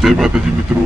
જય માતાજી મિત્રો.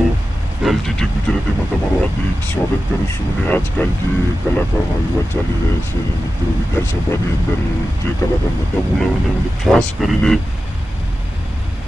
એલટીટી ગુજરાતીમાં તમારું હાર્દિક સ્વાગત કરું છું અને આજકાલ જે કલાકારોનો વિવાદ ચાલી રહ્યો છે અને મિત્રો વિધાનસભાની અંદર જે કલાકાર દબુલાઓને અને ખાસ કરીને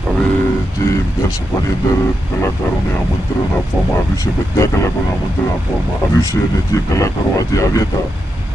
હવે જે વિધાનસભાની અંદર કલાકારોને આમંત્રણ આપવામાં આવ્યું છે, બધા કલાકારોને આમંત્રણ આપવામાં આવ્યું છે અને જે કલાકારો આજે આવ્યા હતા,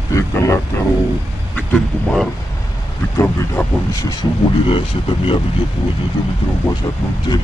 તે કલાકારો નીતિન કુમાર વિક્રમભાઈ ઠાકોર વિશે શું બોલી રહ્યા છે, તમે આ વીડિયો પૂરો જોજો મિત્રો. બસ આટલું જય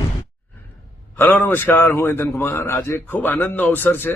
હલો, નમસ્કાર. હું હેતન કુમાર. આજે ખૂબ આનંદનો અવસર છે.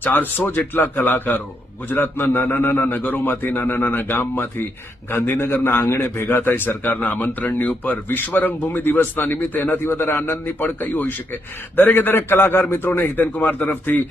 ચારસો જેટલા કલાકારો ગુજરાતના નાના નાના નગરોમાંથી, નાના નાના ગામમાંથી, ગાંધીનગરના આંગણે ભેગા થઈ સરકારના આમંત્રણની ઉપર વિશ્વ રંગભૂમિ દિવસના નિમિત્તે એનાથી વધારે આનંદની પણ કઈ હોઈ શકે? દરેકે દરેક કલાકાર મિત્રોને હિતેનકુમાર તરફથી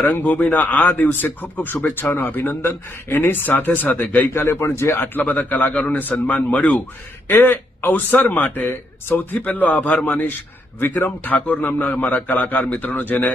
રંગભૂમિના આ દિવસે ખૂબ ખૂબ શુભેચ્છાઓનો અભિનંદન. એની સાથે સાથે ગઈકાલે પણ જે આટલા બધા કલાકારોને સન્માન મળ્યું, એ અવસર માટે સૌથી પહેલો આભાર માનીશ વિક્રમ ઠાકોર નામના મારા કલાકાર મિત્રનો, જેને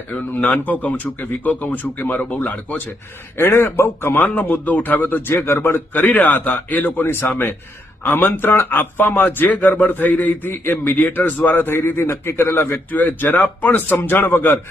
નાનકો કહું છું કે વિકો કહું છું કે મારો બહુ લાડકો છે. એણે બહુ કમાલનો મુદ્દો ઉઠાવ્યો તો જે ગરબડ કરી રહ્યા હતા એ લોકોની સામે આમંત્રણ આપવામાં જે ગરબડ થઈ રહી હતી એ મીડિયેટર્સ દ્વારા થઈ રહી હતી. નક્કી કરેલા વ્યક્તિઓએ જરા પણ સમજણ વગર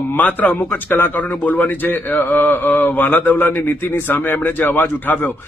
માત્ર અમુક જ કલાકારોને બોલવાની જે અ, અ, અ, વાલા દવલાની નીતિની સામે એમણે જે અવાજ ઉઠાવ્યો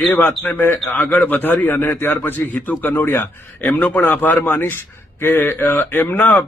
એ વાતને મેં આગળ વધારી અને ત્યાર પછી હિતુ કનોડિયા એમનો પણ આભાર માનીશ કે એમના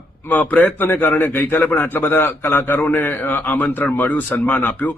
પ્રયત્નને કારણે ગઈકાલે પણ આટલા બધા કલાકારોને આમંત્રણ મળ્યું, સન્માન આપ્યું.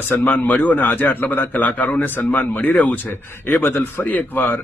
સન્માન મળ્યું અને આજે આટલા બધા કલાકારોને સન્માન મળી રહ્યું છે. એ બદલ ફરી એકવાર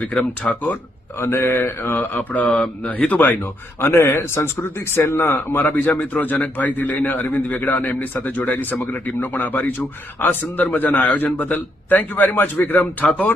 વિક્રમ ઠાકોર અને આપણા હિતુભાઈનો અને સાંસ્કૃતિક સેલના મારા બીજા મિત્રો જનકભાઈથી લઈને અરવિંદ વેગડા અને એમની સાથે જોડાયેલી સમગ્ર ટીમનો પણ આભારી છું. આ સુંદર મજાના આયોજન બદલ thank you very much Vikram Thakor,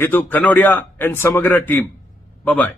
Hitu Kanodia and સમગ્ર team. Bye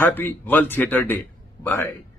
happy world theatre day bye